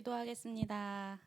기도하겠습니다.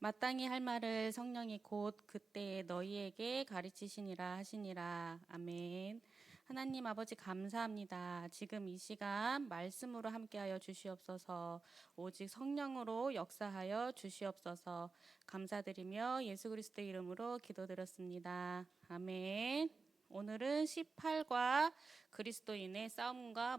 마땅히 할 말을 성령이 곧 그때 너희에게 가르치시니라 하시니라. 아멘. 하나님 아버지 감사합니다. 지금 이 시간 말씀으로 함께하여 주시옵소서. 오직 성령으로 역사하여 주시옵소서. 감사드리며 예수 그리스도 이름으로 기도드렸습니다. 아멘. 오늘은 18과 그리스도인의 싸움과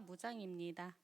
무장입니다.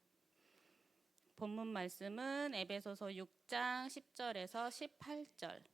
본문 말씀은 에베소서 6장 10절에서 18절.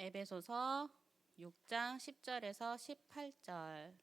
에베소서 6장 10절에서 18절.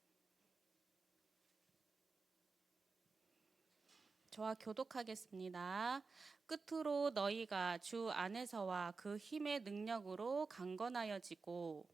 저와 교독하겠습니다. 끝으로 너희가 주 안에서와 그 힘의 능력으로 강건하여지고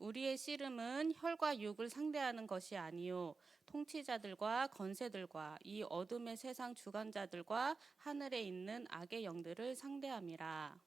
우리의 씨름은 혈과 육을 상대하는 것이 아니요 통치자들과 건세들과 이 어둠의 세상 주관자들과 하늘에 있는 악의 영들을 상대함이라.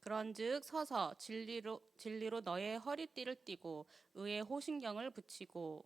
그런즉 서서 진리로 진리로 너의 허리띠를 띠고 의의 호신경을 붙이고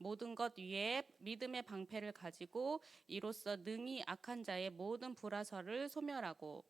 모든 것 위에 믿음의 방패를 가지고 이로써 능히 악한 자의 모든 불화설을 소멸하고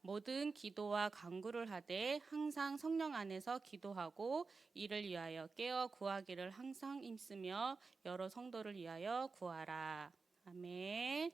모든 기도와 간구를 하되 항상 성령 안에서 기도하고 이를 위하여 깨어 구하기를 항상 힘쓰며 여러 성도를 위하여 구하라. 아멘.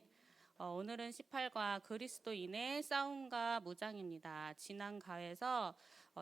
어, 오늘은 18과 그리스도인의 싸움과 무장입니다. 지난 가에서 어,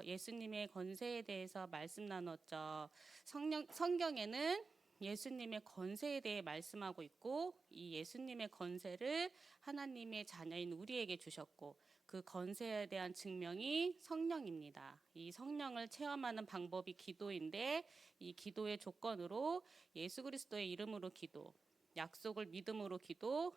예수님의 권세에 대해서 말씀 나눴죠. 성령, 성경에는 예수님의 권세에 대해 말씀하고 있고 이 예수님의 권세를 하나님의 자녀인 우리에게 주셨고 그 권세에 대한 증명이 성령입니다. 이 성령을 체험하는 방법이 기도인데 이 기도의 조건으로 예수 그리스도의 이름으로 기도, 약속을 믿음으로 기도,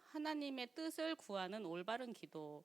하나님의 뜻을 구하는 올바른 기도,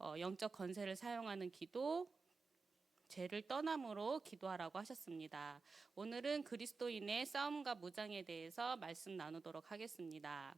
어, 영적 권세를 사용하는 기도, 죄를 떠남으로 기도하라고 하셨습니다. 오늘은 그리스도인의 싸움과 무장에 대해서 말씀 나누도록 하겠습니다.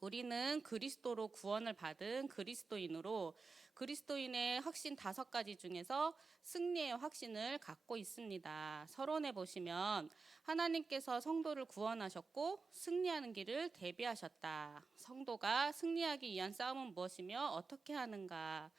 우리는 그리스도로 구원을 받은 그리스도인으로 그리스도인의 확신 다섯 가지 중에서 승리의 확신을 갖고 있습니다. 서론에 보시면 하나님께서 성도를 구원하셨고 승리하는 길을 대비하셨다. 성도가 승리하기 위한 싸움은 무엇이며 어떻게 하는가?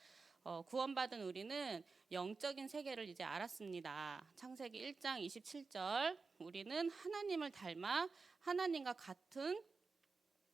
어, 구원받은 우리는 영적인 세계를 이제 알았습니다. 창세기 1장 27절 우리는 하나님을 닮아 하나님과 같은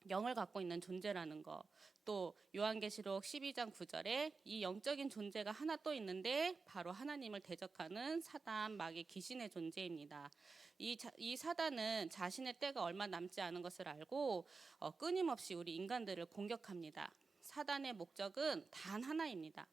영을 갖고 있는 존재라는 거. 또 요한계시록 12장 9절에 이 영적인 존재가 하나 또 있는데 바로 하나님을 대적하는 사단 마귀 귀신의 존재입니다. 이, 자, 이 사단은 자신의 때가 얼마 남지 않은 것을 알고 어, 끊임없이 우리 인간들을 공격합니다. 사단의 목적은 단 하나입니다.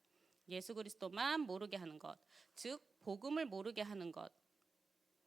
예수 그리스도만 모르게 하는 것, 즉 복음을 모르게 하는 것.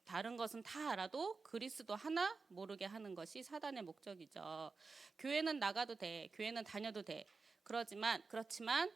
다른 것은 다 알아도 그리스도 하나 모르게 하는 것이 사단의 목적이죠. 교회는 나가도 돼. 교회는 다녀도 돼. 그러지만 그렇지만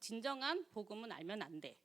진정한 복음은 알면 안 돼.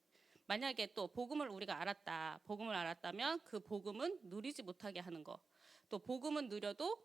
만약에 또 복음을 우리가 알았다. 복음을 알았다면 그 복음은 누리지 못하게 하는 것. 또 복음은 누려도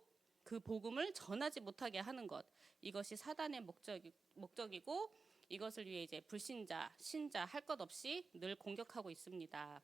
그 복음을 전하지 못하게 하는 것. 이것이 사단의 목적이, 목적이고 이것을 위해 이제 불신자, 신자 할 것 없이 늘 공격하고 있습니다.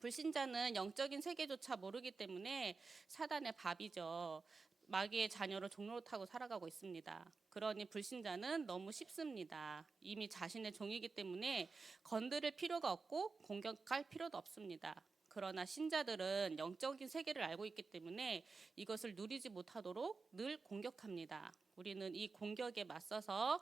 불신자는 영적인 세계조차 모르기 때문에 사단의 밥이죠. 마귀의 자녀로 종로 타고 살아가고 있습니다. 그러니 불신자는 너무 쉽습니다. 이미 자신의 종이기 때문에 건드릴 필요가 없고 공격할 필요도 없습니다. 그러나 신자들은 영적인 세계를 알고 있기 때문에 이것을 누리지 못하도록 늘 공격합니다. 우리는 이 공격에 맞서서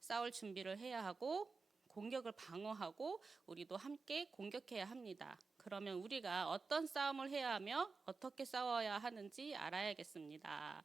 싸울 준비를 해야 하고 공격을 방어하고 우리도 함께 공격해야 합니다. 그러면 우리가 어떤 싸움을 해야 하며 어떻게 싸워야 하는지 알아야겠습니다.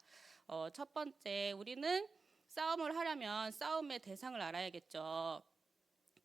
어, 첫 번째, 우리는 싸움을 하려면 싸움의 대상을 알아야겠죠.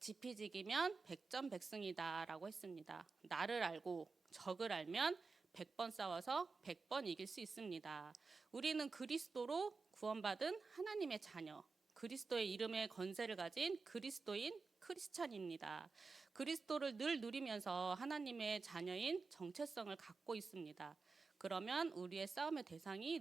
지피지기면 백전백승이다라고 했습니다. 나를 알고 적을 알면 100번 싸워서 100번 이길 수 있습니다. 우리는 그리스도로 구원받은 하나님의 자녀, 그리스도의 이름의 건세를 가진 그리스도인 크리스찬입니다. 그리스도를 늘 누리면서 하나님의 자녀인 정체성을 갖고 있습니다. 그러면 우리의 싸움의 대상이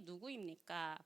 누구입니까?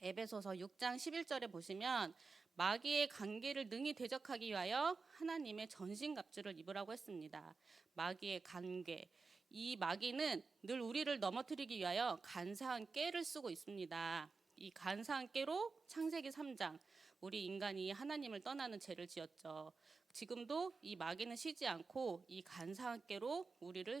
에베소서 6장 11절에 보시면 마귀의 관계를 능히 대적하기 위하여 하나님의 전신 갑주를 입으라고 했습니다. 마귀의 관계. 이 마귀는 늘 우리를 넘어뜨리기 위하여 간사한 깨를 쓰고 있습니다. 이 간사한 깨로 창세기 3장 우리 인간이 하나님을 떠나는 죄를 지었죠. 지금도 이 마귀는 쉬지 않고 이 간사한 깨로 우리를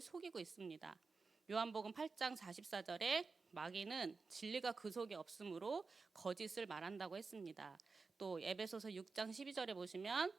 속이고 있습니다. 요한복음 8장 44절에 마귀는 진리가 그 속에 없으므로 거짓을 말한다고 했습니다. 또 에베소서 6장 12절에 보시면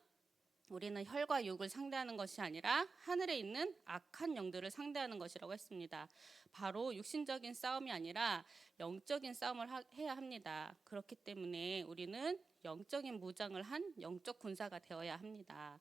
우리는 혈과 육을 상대하는 것이 아니라 하늘에 있는 악한 영들을 상대하는 것이라고 했습니다. 바로 육신적인 싸움이 아니라 영적인 싸움을 하, 해야 합니다. 그렇기 때문에 우리는 영적인 무장을 한 영적 군사가 되어야 합니다.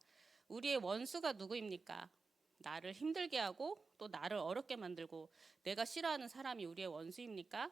우리의 원수가 누구입니까? 나를 힘들게 하고 또 나를 어렵게 만들고 내가 싫어하는 사람이 우리의 원수입니까?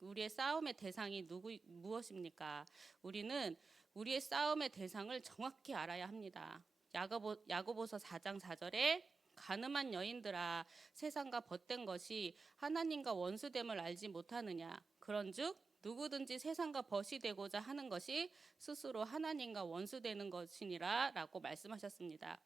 우리의 싸움의 대상이 누구 무엇입니까? 우리는 우리의 싸움의 대상을 정확히 알아야 합니다. 야고보, 야고보서 4장 4절에 가늠한 여인들아 세상과 벗된 것이 하나님과 원수됨을 알지 못하느냐 그런즉 누구든지 세상과 벗이 되고자 하는 것이 스스로 하나님과 원수되는 것이니라라고 말씀하셨습니다.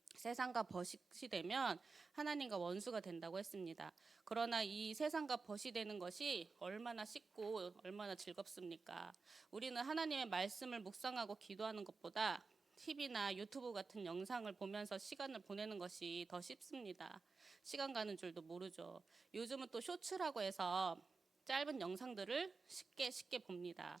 세상과 벗이 되면 하나님과 원수가 된다고 했습니다. 그러나 이 세상과 벗이 되는 것이 얼마나 쉽고 얼마나 즐겁습니까? 우리는 하나님의 말씀을 묵상하고 기도하는 것보다 TV나 유튜브 같은 영상을 보면서 시간을 보내는 것이 더 쉽습니다. 시간 가는 줄도 모르죠. 요즘은 또 쇼츠라고 해서 짧은 영상들을 쉽게 쉽게 봅니다.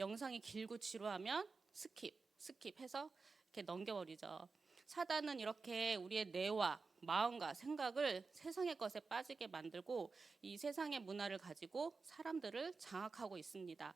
영상이 길고 지루하면 스킵, 스킵해서 이렇게 넘겨버리죠. 사단은 이렇게 우리의 뇌와 마음과 생각을 세상의 것에 빠지게 만들고 이 세상의 문화를 가지고 사람들을 장악하고 있습니다.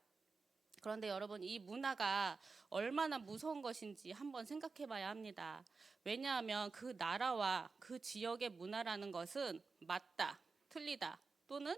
그런데 여러분 이 문화가 얼마나 무서운 것인지 한번 생각해 봐야 합니다. 왜냐하면 그 나라와 그 지역의 문화라는 것은 맞다, 틀리다 또는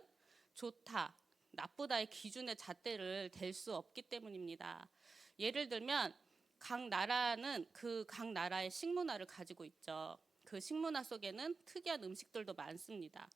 좋다, 나쁘다의 기준의 잣대를 댈 수 없기 때문입니다. 예를 들면 각 나라는 그 각 나라의 식문화를 가지고 있죠. 그 식문화 속에는 특이한 음식들도 많습니다.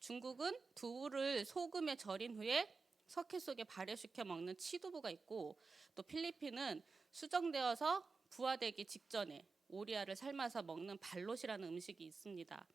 중국은 두부를 소금에 절인 후에 석회 속에 발효시켜 먹는 치두부가 있고 또 필리핀은 수정되어서 부화되기 직전에 오리알을 삶아서 먹는 발롯이라는 음식이 있습니다.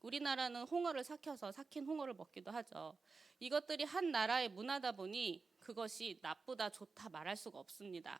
우리나라는 홍어를 삭혀서 삭힌 홍어를 먹기도 하죠. 이것들이 한 나라의 문화다 보니 그것이 나쁘다 좋다 말할 수가 없습니다.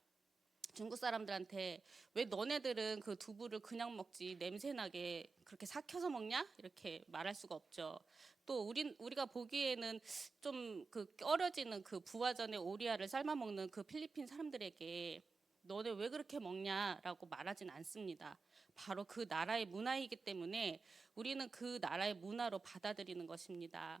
중국 사람들한테 왜 너네들은 그 두부를 그냥 먹지 냄새나게 그렇게 삭혀서 먹냐 이렇게 말할 수가 없죠. 또 우리 우리가 보기에는 좀그 끓여지는 그 부화전에 오리알을 삶아 먹는 그 필리핀 사람들에게 너네 왜 그렇게 먹냐라고 말하진 않습니다. 바로 그 나라의 문화이기 때문에 우리는 그 나라의 문화로 받아들이는 것입니다.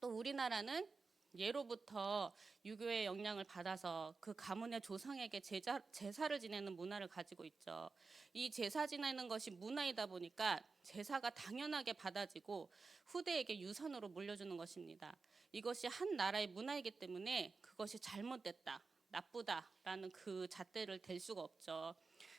또 우리나라는 예로부터 유교의 영향을 받아서 그 가문의 조상에게 제자, 제사를 지내는 문화를 가지고 있죠. 이 제사 지내는 것이 문화이다 보니까 제사가 당연하게 받아지고 후대에게 유산으로 물려주는 것입니다. 이것이 한 나라의 문화이기 때문에 그것이 잘못됐다, 나쁘다라는 그 잣대를 댈 수가 없죠.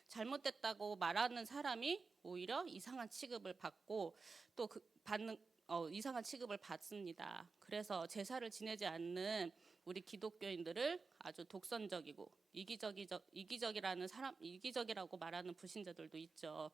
잘못됐다고 말하는 사람이 오히려 이상한 취급을 받고 또 그 받는 어, 이상한 취급을 받습니다. 그래서 제사를 지내지 않는 우리 기독교인들을 아주 독선적이고 이기적이적, 이기적이라는 사람 이기적이라고 말하는 불신자들도 있죠.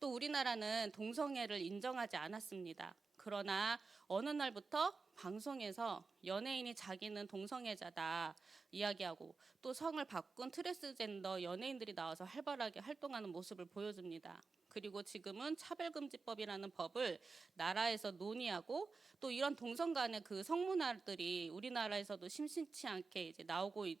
또 우리나라는 동성애를 인정하지 않았습니다. 그러나 어느 날부터 방송에서 연예인이 자기는 동성애자다 이야기하고 또 성을 바꾼 트랜스젠더 연예인들이 나와서 활발하게 활동하는 모습을 보여줍니다. 그리고 지금은 차별금지법이라는 법을 나라에서 논의하고 또 이런 동성 간의 그 성문화들이 우리나라에서도 심심치 않게 이제 나오고 있,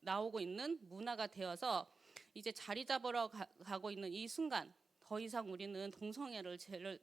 나오고 있는 문화가 되어서 이제 자리 잡으러 가, 고 있는 이 순간 더 이상 우리는 동성애를 죄를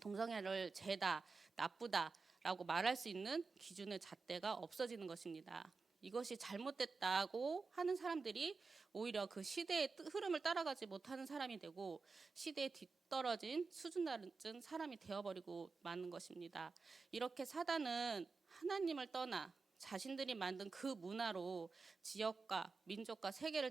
동성애를 죄다 나쁘다라고 말할 수 있는 기준의 잣대가 없어지는 것입니다. 이것이 잘못됐다고 하는 사람들이 오히려 그 시대의 흐름을 따라가지 못하는 사람이 되고 시대에 뒤떨어진 수준 낮은 사람이 되어버리고 마는 것입니다. 이렇게 사단은 하나님을 떠나 자신들이 만든 그 문화로 지역과 민족과 세계를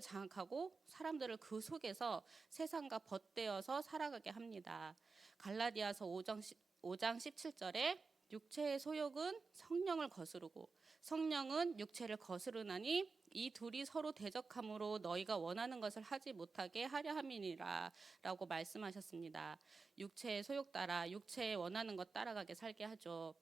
장악하고 사람들을 그 속에서 세상과 벗대어서 살아가게 합니다. 갈라디아서 5장, 5장 17절에 육체의 소욕은 성령을 거스르고 성령은 육체를 거스르나니 이 둘이 서로 대적함으로 너희가 원하는 것을 하지 못하게 하려 함이니라 라고 말씀하셨습니다. 육체의 소욕 따라 육체에 원하는 것 따라가게 살게 하죠.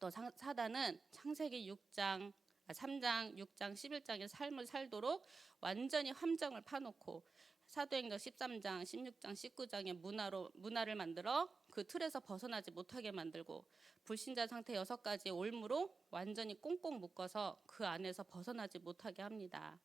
또 사단은 창세기 6장 3장, 6장, 11장의 삶을 살도록 완전히 함정을 파놓고 사도행전 13장, 16장, 19장의 문화로 문화를 만들어 그 틀에서 벗어나지 못하게 만들고 불신자 상태 여섯 가지 올무로 완전히 꽁꽁 묶어서 그 안에서 벗어나지 못하게 합니다.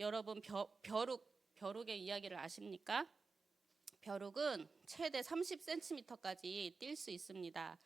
여러분 벼, 벼룩 벼룩의 이야기를 아십니까? 벼룩은 최대 30cm까지 뛸 수 있습니다.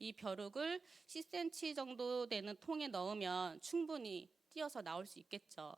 이 벼룩을 10cm 정도 되는 통에 넣으면 충분히 뛰어서 나올 수 있겠죠.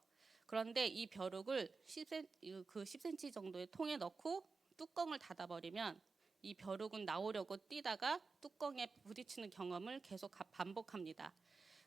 그런데 이 벼룩을 10cm, 그 10cm 정도의 통에 넣고 뚜껑을 닫아버리면 이 벼룩은 나오려고 뛰다가 뚜껑에 부딪히는 경험을 계속 반복합니다.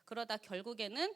그러다 결국에는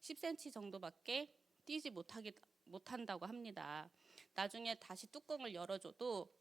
10cm 정도밖에 뛰지 못하게, 못한다고 합니다. 나중에 다시 뚜껑을 열어줘도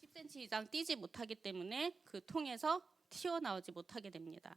10cm 이상 뛰지 못하기 때문에 그 통에서 튀어나오지 못하게 됩니다.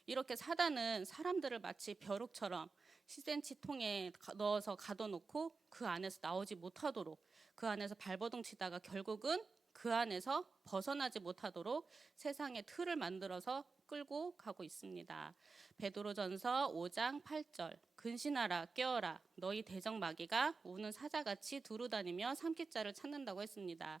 이렇게 사단은 사람들을 마치 벼룩처럼 10cm 통에 넣어서 가둬놓고 그 안에서 나오지 못하도록 그 안에서 발버둥 치다가 결국은 그 안에서 벗어나지 못하도록 세상의 틀을 만들어서 끌고 가고 있습니다. 베드로전서 5장 8절 근신하라 깨어라 너희 대적 마귀가 우는 사자같이 두루다니며 삼키자를 찾는다고 했습니다.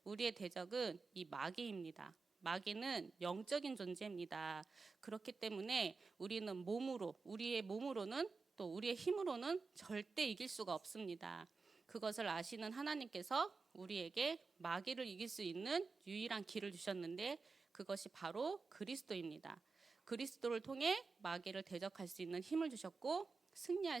우리의 대적은 이 마귀입니다. 마귀는 영적인 존재입니다. 그렇기 때문에 우리는 몸으로 우리의 몸으로는 또 우리의 힘으로는 절대 이길 수가 없습니다. 그것을 아시는 하나님께서 우리에게 마귀를 이길 수 있는 유일한 길을 주셨는데 그것이 바로 그리스도입니다. 그리스도를 통해 마귀를 대적할 수 있는 힘을 주셨고 승리할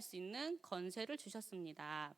수 있는 건세를 주셨습니다.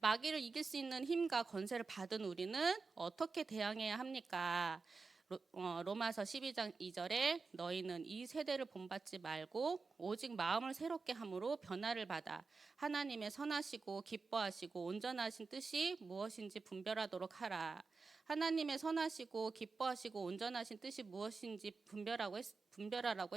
마귀를 이길 수 있는 힘과 건세를 받은 우리는 어떻게 대항해야 합니까? 로, 어, 마서 12장 2절에 너희는 이 세대를 본받지 말고 오직 마음을 새롭게 함으로 변화를 받아 하나님의 선하시고 기뻐하시고 온전하신 뜻이 무엇인지 분별하도록 하라. 하나님의 선하시고 기뻐하시고 온전하신 뜻이 무엇인지 분별하고 했, 분별하라고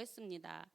했습니다.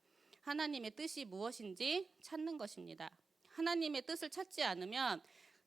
하나님의 뜻이 무엇인지 찾는 것입니다. 하나님의 뜻을 찾지 않으면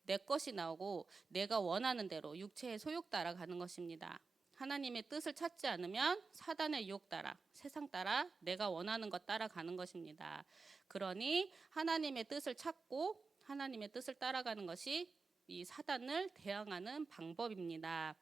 내 것이 나오고 내가 원하는 대로 육체의 소욕 따라가는 것입니다. 하나님의 뜻을 찾지 않으면 사단의 유혹 따라 세상 따라 내가 원하는 것 따라가는 것입니다. 그러니 하나님의 뜻을 찾고 하나님의 뜻을 따라가는 것이 이 사단을 대항하는 방법입니다.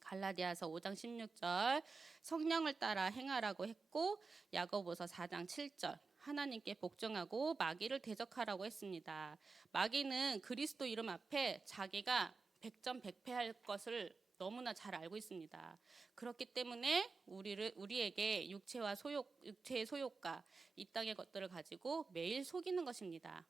갈라디아서 5장 16절 성령을 따라 행하라고 했고 야고보서 4장 7절 하나님께 복종하고 마귀를 대적하라고 했습니다. 마귀는 그리스도 이름 앞에 자기가 백전백패할 것을 너무나 잘 알고 있습니다. 그렇기 때문에 우리를 우리에게 육체와 소욕 육체의 소욕과 이 땅의 것들을 가지고 매일 속이는 것입니다.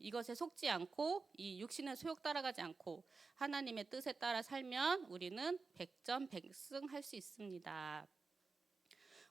이것에 속지 않고 이 육신의 소욕 따라가지 않고 하나님의 뜻에 따라 살면 우리는 백전백승할 수 있습니다.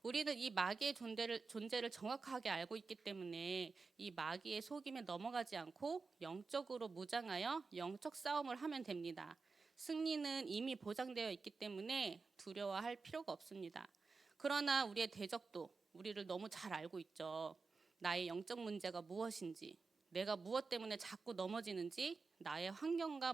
우리는 이 마귀의 존재를, 존재를 정확하게 알고 있기 때문에 이 마귀의 속임에 넘어가지 않고 영적으로 무장하여 영적 싸움을 하면 됩니다. 승리는 이미 보장되어 있기 때문에 두려워할 필요가 없습니다. 그러나 우리의 대적도 우리를 너무 잘 알고 있죠. 나의 영적 문제가 무엇인지, 내가 무엇 때문에 자꾸 넘어지는지, 나의 환경과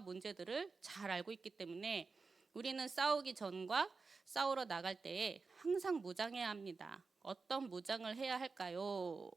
문제들을 잘 알고 있기 때문에 우리는 싸우기 전과 싸우러 나갈 때에 항상 무장해야 합니다. 어떤 무장을 해야 할까요?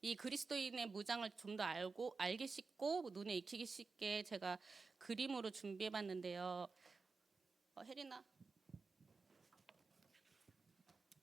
이 그리스도인의 무장을 좀 더 알고 알기 쉽고 눈에 익히기 쉽게 제가 그림으로 준비해 봤는데요. 어, 혜리나.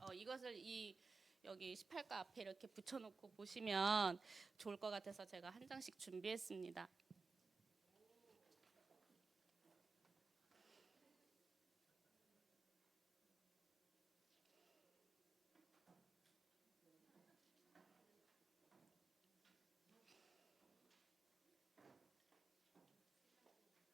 어, 이것을 이 여기 18가 앞에 이렇게 붙여놓고 보시면 좋을 것 같아서 제가 한 장씩 준비했습니다.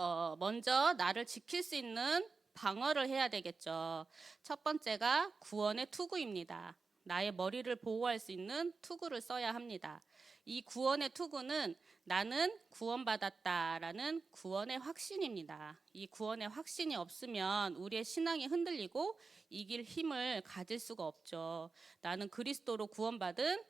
어, 먼저 나를 지킬 수 있는 방어를 해야 되겠죠. 첫 번째가 구원의 투구입니다. 나의 머리를 보호할 수 있는 투구를 써야 합니다. 이 구원의 투구는 나는 구원받았다라는 구원의 확신입니다. 이 구원의 확신이 없으면 우리의 신앙이 흔들리고 이길 힘을 가질 수가 없죠. 나는 그리스도로 구원받은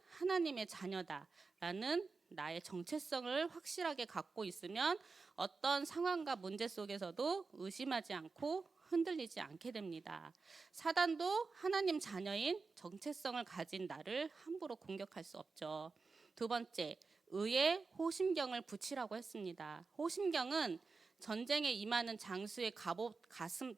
하나님의 자녀다라는 나의 정체성을 확실하게 갖고 있으면 어떤 상황과 문제 속에서도 의심하지 않고 흔들리지 않게 됩니다. 사단도 하나님 자녀인 정체성을 가진 나를 함부로 공격할 수 없죠. 두 번째, 의에 호심경을 붙이라고 했습니다. 호심경은 전쟁에 임하는 장수의 갑옷 가슴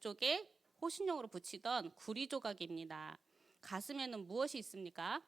쪽에 호신용으로 붙이던 구리 조각입니다. 가슴에는 무엇이 있습니까?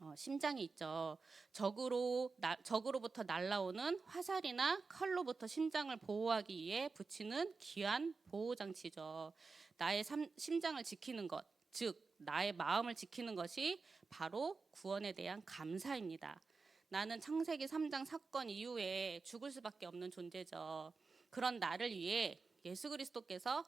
어, 심장이 있죠. 적으로 나, 적으로부터 날라오는 화살이나 칼로부터 심장을 보호하기 위해 붙이는 귀한 보호 장치죠. 나의 삼, 심장을 지키는 것, 즉 나의 마음을 지키는 것이 바로 구원에 대한 감사입니다. 나는 창세기 3장 사건 이후에 죽을 수밖에 없는 존재죠. 그런 나를 위해 예수 그리스도께서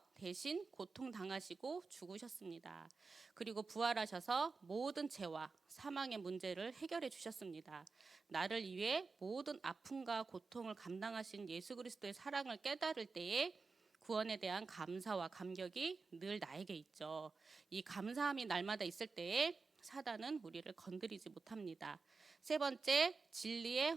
대신 고통 당하시고 죽으셨습니다. 그리고 부활하셔서 모든 죄와 사망의 문제를 해결해 주셨습니다. 나를 위해 모든 아픔과 고통을 감당하신 예수 그리스도의 사랑을 깨달을 때에 구원에 대한 감사와 감격이 늘 나에게 있죠. 이 감사함이 날마다 있을 때에 사단은 우리를 건드리지 못합니다. 세 번째, 진리의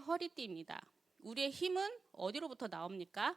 허리띠입니다. 우리의 힘은 어디로부터 나옵니까?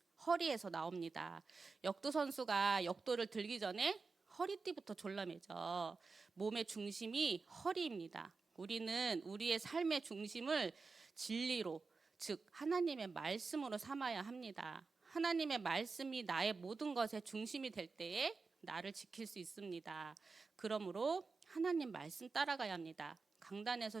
허리에서 나옵니다. 역도 선수가 역도를 들기 전에 허리띠부터 졸라매죠. 몸의 중심이 허리입니다. 우리는 우리의 삶의 중심을 진리로, 즉 하나님의 말씀으로 삼아야 합니다. 하나님의 말씀이 나의 모든 것의 중심이 될 때에 나를 지킬 수 있습니다. 그러므로 하나님 말씀 따라가야 합니다. 강단에서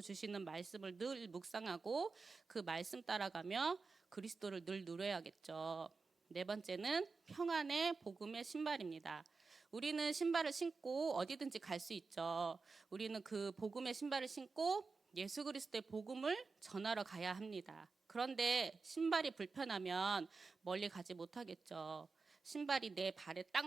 주시는 말씀을 늘 묵상하고 그 말씀 따라가며 그리스도를 늘 누려야겠죠. 네 번째는 평안의 복음의 신발입니다. 우리는 신발을 신고 어디든지 갈 수 있죠. 우리는 그 복음의 신발을 신고 예수 그리스도의 복음을 전하러 가야 합니다. 그런데 신발이 불편하면 멀리 가지 못하겠죠. 신발이 내 발에 딱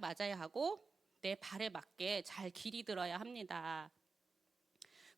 맞아야 하고 내 발에 맞게 잘 길이 들어야 합니다.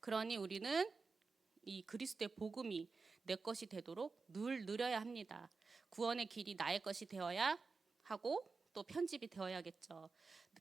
그러니 우리는 이 그리스도의 복음이 내 것이 되도록 늘 누려야 합니다. 구원의 길이 나의 것이 되어야 하고 또 편집이 되어야겠죠.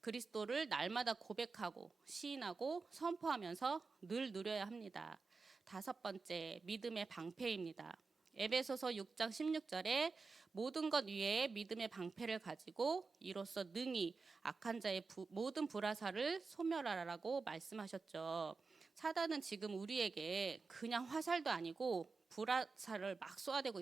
그리스도를 날마다 고백하고 시인하고 선포하면서 늘 누려야 합니다. 다섯 번째, 믿음의 방패입니다. 에베소서 6장 16절에 모든 것 위에 믿음의 방패를 가지고 이로써 능히 악한 자의 부, 모든 불화살을 소멸하라라고 말씀하셨죠. 사단은 지금 우리에게 그냥 화살도 아니고 불화살을 막 쏘아대고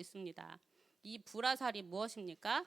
있습니다. 이 불화살이 무엇입니까?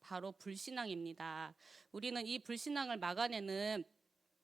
바로 불신앙입니다. 우리는 이 불신앙을 막아내는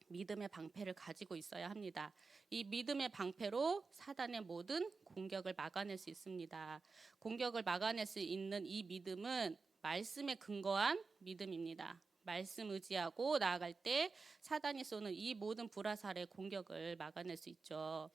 믿음의 방패를 가지고 있어야 합니다. 이 믿음의 방패로 사단의 모든 공격을 막아낼 수 있습니다. 공격을 막아낼 수 있는 이 믿음은 말씀에 근거한 믿음입니다. 말씀 의지하고 나아갈 때 사단이 쏘는 이 모든 불화살의 공격을 막아낼 수 있죠.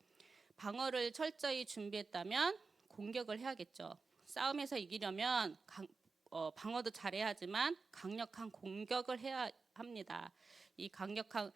방어를 철저히 준비했다면 공격을 해야겠죠. 싸움에서 이기려면 강, 어, 방어도 잘해야 하지만 강력한 공격을 해야 합니다. 이 강력한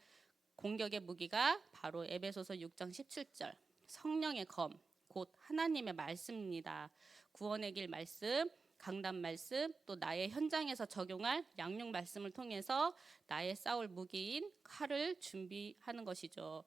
공격의 무기가 바로 에베소서 6장 17절 성령의 검, 곧 하나님의 말씀입니다. 구원의 길 말씀, 강단 말씀, 또 나의 현장에서 적용할 양육 말씀을 통해서 나의 싸울 무기인 칼을 준비하는 것이죠.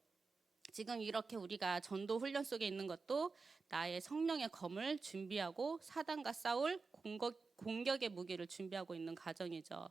지금 이렇게 우리가 전도 훈련 속에 있는 것도 나의 성령의 검을 준비하고 사단과 싸울 공격, 공격의 무기를 준비하고 있는 과정이죠.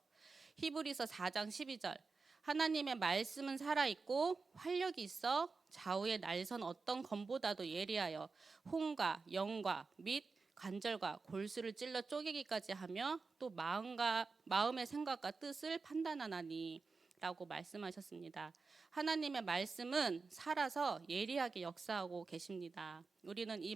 히브리서 4장 12절 하나님의 말씀은 살아있고 활력이 있어 좌우의 날선 어떤 검보다도 예리하여 홍과 영과 및 관절과 골수를 찔러 쪼개기까지 하며 또 마음과 마음의 생각과 뜻을 판단하나니 라고 말씀하셨습니다. 하나님의 말씀은 살아서 예리하게 역사하고 계십니다. 우리는 이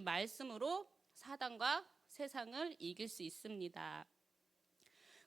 말씀으로 사단과 세상을 이길 수 있습니다.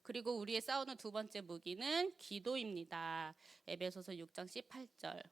그리고 우리의 싸우는 두 번째 무기는 기도입니다. 에베소서 6장 18절.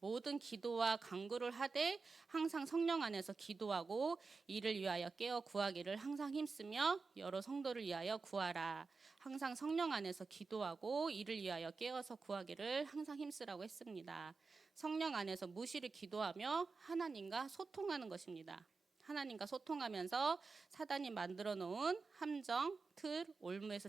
모든 기도와 간구를 하되 항상 성령 안에서 기도하고 이를 위하여 깨어 구하기를 항상 힘쓰며 여러 성도를 위하여 구하라. 항상 성령 안에서 기도하고 이를 위하여 깨어서 구하기를 항상 힘쓰라고 했습니다. 성령 안에서 무시를 기도하며 하나님과 소통하는 것입니다. 하나님과 소통하면서 사단이 만들어 놓은 함정, 틀, 올무에서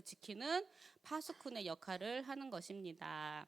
지키는 파수꾼의 역할을 하는 것입니다.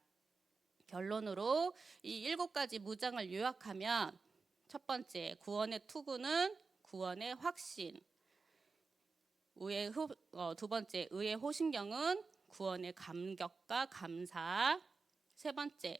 결론으로 이 일곱 가지 무장을 요약하면 첫 번째 구원의 투구는 구원의 확신. 의의 후, 어, 두 번째 의의 호신경은 구원의 감격과 감사. 세 번째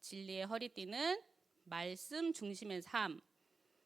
진리의 허리띠는 말씀 중심의 삶.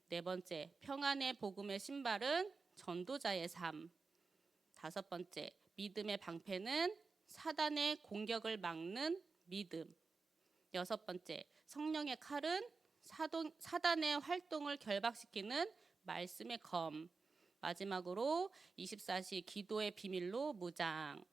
네 번째 평안의 복음의 신발은 전도자의 삶. 다섯 번째 믿음의 방패는 사단의 공격을 막는 믿음. 여섯 번째, 성령의 칼은 사동, 사단의 활동을 결박시키는 말씀의 검. 마지막으로 24시 기도의 비밀로 무장.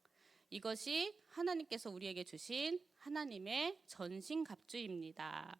이것이 하나님께서 우리에게 주신 하나님의 전신갑주입니다.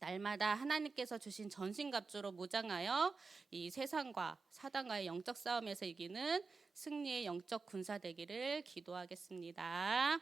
날마다 하나님께서 주신 전신갑주로 무장하여 이 세상과 사단과의 영적 싸움에서 이기는 승리의 영적 군사 되기를 기도하겠습니다.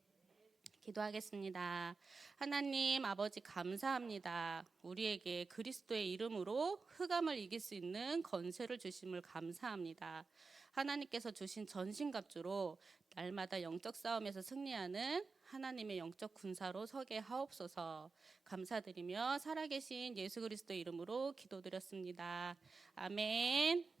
기도하겠습니다. 하나님 아버지 감사합니다. 우리에게 그리스도의 이름으로 흑암을 이길 수 있는 건세를 주심을 감사합니다. 하나님께서 주신 전신갑주로 날마다 영적 싸움에서 승리하는 하나님의 영적 군사로 서게 하옵소서. 감사드리며 살아계신 예수 그리스도 이름으로 기도드렸습니다. 아멘.